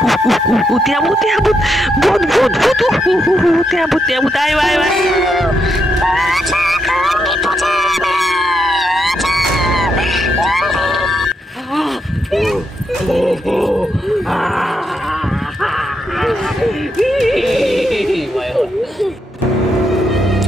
o tempo, o tempo, budo, budo, tempo, o tempo, o tempo, vai, vai, vai.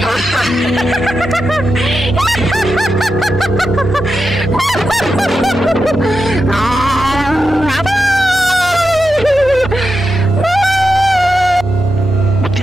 Ha ha ha ha!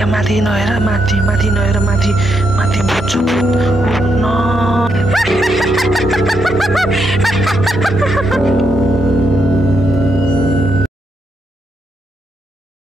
माथि नहेर माथि माथि नहेर माथि माथि भूत